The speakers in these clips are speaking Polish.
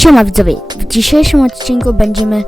Siema widzowie, w dzisiejszym odcinku będziemy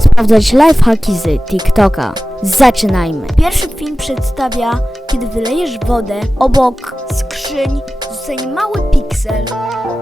sprawdzać lifehacki z TikToka. Zaczynajmy. Pierwszy film przedstawia, kiedy wylejesz wodę obok skrzyń, zostanie mały piksel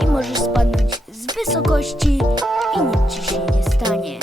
i możesz spadnąć z wysokości i nic ci się nie stanie.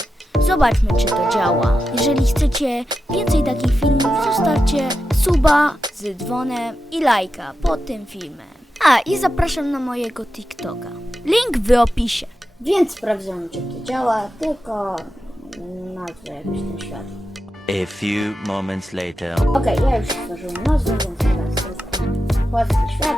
Zobaczmy, czy to działa. Jeżeli chcecie więcej takich filmów, zostawcie suba z dzwonem i lajka pod tym filmem. A, i zapraszam na mojego TikToka. Link w opisie. Więc sprawdzamy, czy to działa, tylko nazwę jakoś ten świat. A few moments later. Okej, ja już stworzyłem nazwę, więc teraz tylko płasky świat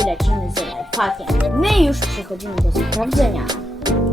i lecimy z lifehackiem. My już przechodzimy do sprawdzenia.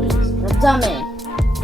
I sprawdzamy,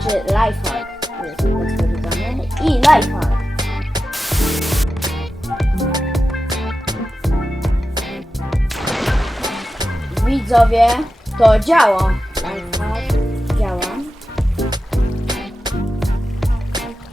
czy lifehack jest potwierdzony i lifehack. Widzowie, to działa. Lifehack działa.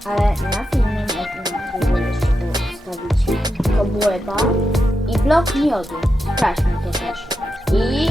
Ale na filmie można było jeszcze postawić kobłęba i blok miodu. Sprawdźmy to też. I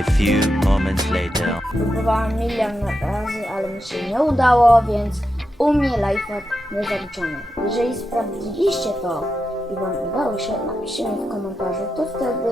A few moments later. próbowałam milion razy, ale mi się nie udało, więc u mnie lifehack nie zaliczony. Jeżeli sprawdziliście to i wam udało się, napiszcie mi w komentarzu, to wtedy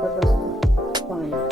po prostu pomyliłem.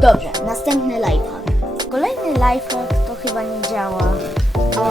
Dobrze, następny lifehack. Kolejny lifehack to chyba nie działa, bo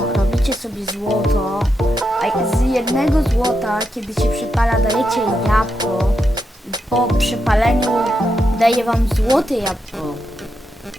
no, robicie sobie złoto, a z jednego złota, kiedy się przypala, dajecie jabłko po przypaleniu daje wam złote jabłko.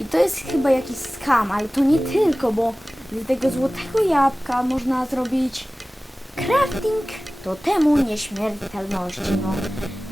I to jest chyba jakiś skam, ale to nie tylko, bo z tego złotego jabłka można zrobić crafting totemu nieśmiertelności. No,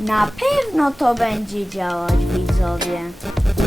na pewno to będzie działać, widzowie.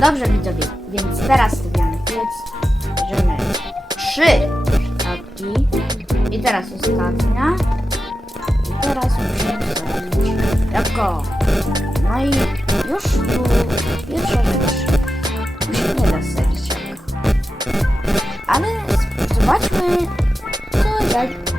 Dobrze, widzowie, więc teraz stawiamy piec. Bierzemy trzy sztabki. I teraz ostatnia. I teraz musimy zrobić jabłko. No i już tu pierwsza rzecz. Tu się nie da jabłka. Ale zobaczmy, co jak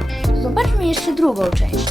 Zobaczmy jeszcze drugą część,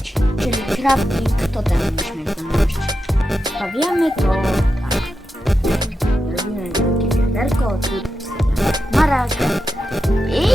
crafting totem śmiertelności. Stawiamy to tak. Robimy takie wiaderko, tu marak i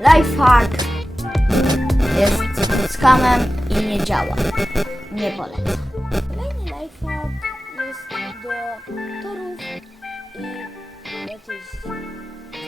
lifehack jest skamem i nie działa. Nie polecam. Kolejny lifehack jest do torów i jakiejś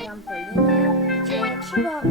trampoliny, gdzie trzeba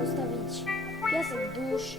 postawić piasek dusz,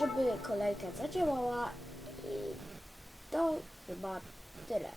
żeby kolejka zadziałała i to chyba tyle.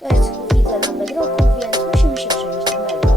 To jest widzę na bedrocku, więc musimy się przenieść na bedrock.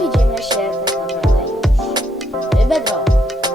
Widzimy się tak naprawdę już.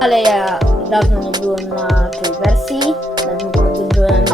Ale ja dawno nie byłem na tej wersji, dawno byłem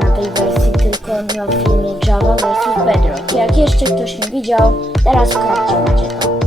na tej wersji tylko na filmie Java vs Bedrock. Jak jeszcze ktoś nie widział, teraz w karcie macie to.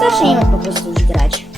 Zacznijmy po prostu już grać.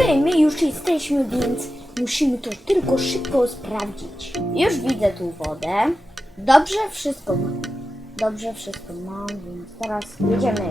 Okej, my już jesteśmy, więc musimy to tylko szybko sprawdzić. Już widzę tu wodę. Dobrze wszystko mam. Dobrze wszystko mam, więc teraz jedziemy.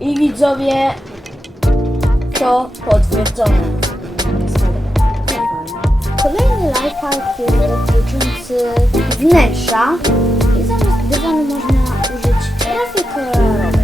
I widzowie, to potwierdzone. Kolejny lifehack jest dotyczący wnętrza. I zamiast dywanu można użyć rafy.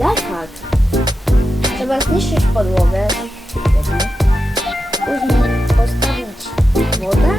Lifehack. Trzeba zniszczyć podłogę. Później postawić wodę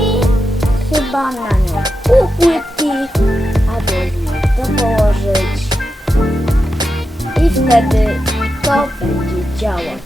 i chyba na nią pół płytki, albo z nią to położyć. I wtedy to będzie działać.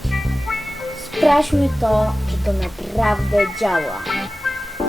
Sprawdźmy to, czy to naprawdę działa.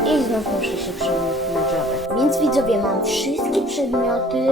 I znów muszę się przenieść na Java. Więc widzowie, mam wszystkie przedmioty,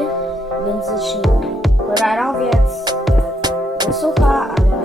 więc zacznijmy. Kolorowiec, e, wysucha, ale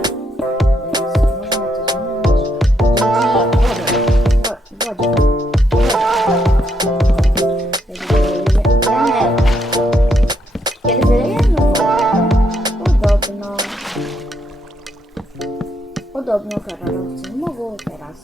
podobno kolorowcy mogą teraz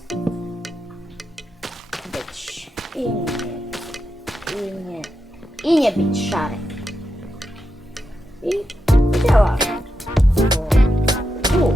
być i nie, i nie, i nie być szare. I działa. Tu.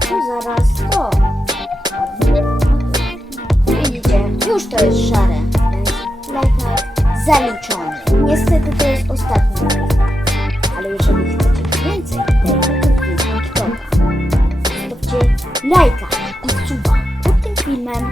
Tu zaraz to. Widzicie, już to jest szare, więc lifehack zaliczony. Niestety to jest ostatni lifehack. Ale jeżeli chcecie więcej lifehacków z TikToka, zostawcie lajka i suba pod tym filmem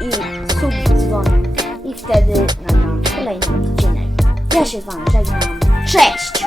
i sub dzwonek i wtedy nagram kolejny odcinek. Ja się z wami żegnam. Cześć!